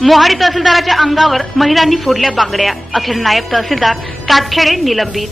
मोहाडी तहसीलदाराच्या अंगावर महिलांनी फोडल्या बांगड्या. अखेर नायब तहसीलदार कातखेडे निलंबित.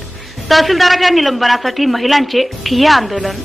तहसीलदाराच्या निलंबनासाठी महिलांचे ठिय्या आंदोलन.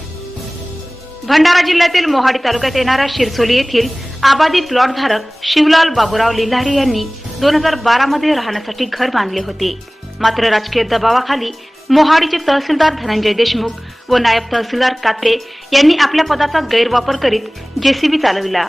भंडारा जिल्ह्यातील मोहाडी तालुक्यात येणाऱ्या शिरसोली येथील आबादी प्लॉट धारक शिवलाल बाबुराव लिल्हारे यांनी दोन हजार बारा मध्ये राहण्यासाठी घर बांधले होते. मात्र राजकीय दबावाखाली मोहाडीचे तहसीलदार धनंजय देशमुख व नायब तहसीलदार कात्रे यांनी आपल्या पदाचा गैरवापर करीत जेसीबी चालविला.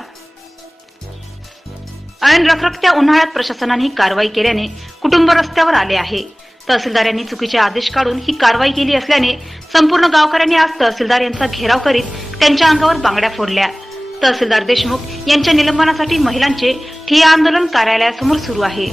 ऐन रखरखत्या उन्हाळ्यात प्रशासनाने ही कारवाई केल्याने कुटुंब रस्त्यावर आले आहे. तहसीलदार यांनी चुकीचे आदेश काढून ही कारवाई केली असल्याने संपूर्ण गावकऱ्यांनी आज तहसीलदार यांचा घेराव करीत त्यांच्या अंगावर बांगड्या फोडल्या. तहसीलदार देशमुख यांच्या निलंबनासाठी महिलांचे ठिय्या आंदोलन कार्यालयासमोर सुरू आहे.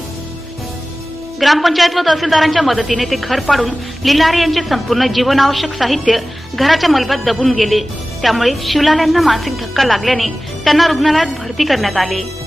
ग्रामपंचायत व तहसीलदारांच्या मदतीने ते घर पाडून लिलारे यांचे संपूर्ण जीवनावश्यक साहित्य घराच्या मलब्यात दबून गेले. त्यामुळे शिवलाल यांना मानसिक धक्का लागल्याने त्यांना रुग्णालयात भरती करण्यात आले.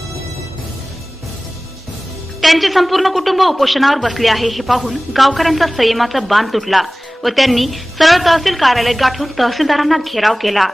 त्यांचे संपूर्ण कुटुंब उपोषणावर बसले आहे. हे पाहून गावकऱ्यांचा संयमाचा बांध तुटला व त्यांनी सरळ तहसील कार्यालय गाठून तहसीलदारांना घेराव केला.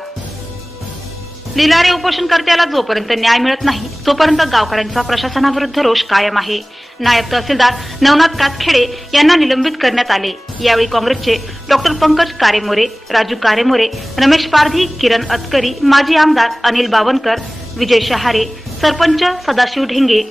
लिलारे उपोषणकर्त्याला जोपर्यंत न्याय मिळत नाही तोपर्यंत गावकऱ्यांचा प्रशासनाविरुद्ध रोष कायम आहे. नायब तहसीलदार नवनाथ कातखेडे यांना निलंबित करण्यात आले. यावेळी काँग्रेसचे डॉक्टर पंकज कारेमोरे राजू कारेमोरे रमेश पारधी किरण अतकरी माजी आमदार अनिल बावनकर विजय शहारे सरपंच सदाशिव ढेंगे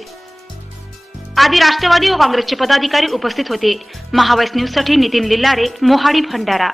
आदी राष्ट्रवादी व काँग्रेसचे पदाधिकारी उपस्थित होते. महावाईस न्यूजसाठी नितीन लिल्लारे मोहाडी भंडारा.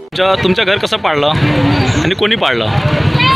तुमच्या तुमचं घर कसं पाडलं? आणि कोणी पाडलं?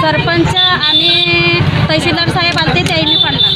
सरपंच आणि तहसीलदार साहेब आलते त्यांनी पडला.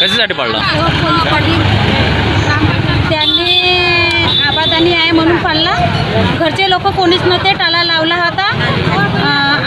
कशासाठी पाडलं? त्यांनी आबादानी आहे म्हणून पडला. घरचे लोक कोणीच नव्हते टाला लावला होता.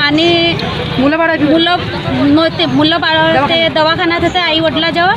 आणि मुलं बाळ मुलं नव्हते मुलं बाळ ते दवाखान्यात होते आई वडिलाजवळ.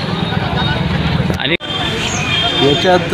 याच्यात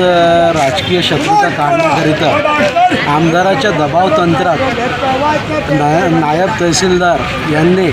राजकीय शत्रुता काढण्याकरिता आमदाराच्या दबाव तंत्रात नाय नायब तहसीलदार यांनी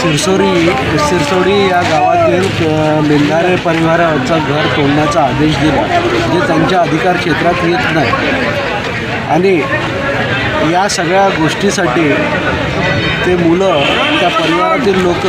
सिरसोरी सिरसोडी या गावातील लिंगारे परिवाराचं घर तोडण्याचा आदेश दिला जे त्यांच्या अधिकार क्षेत्रात येत नाही. आणि या सगळ्या गोष्टीसाठी ते मुलं त्या परिवारातील लोक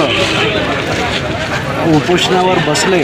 उपोषणावर बसले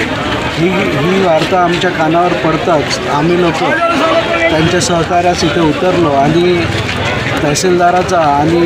ही ही वार्ता आमच्या कानावर पडताच आम्ही लोक त्यांच्या सहकार्यास इथे उतरलो आणि तहसीलदाराचा आणि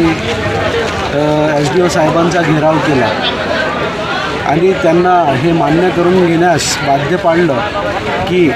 एस डी ओ साहेबांचा घेराव केला. आणि त्यांना हे मान्य करून घेण्यास बाध्य पाडलं की